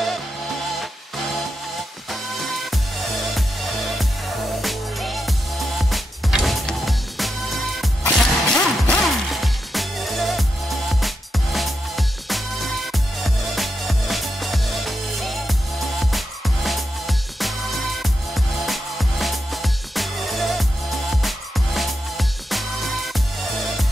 yeah.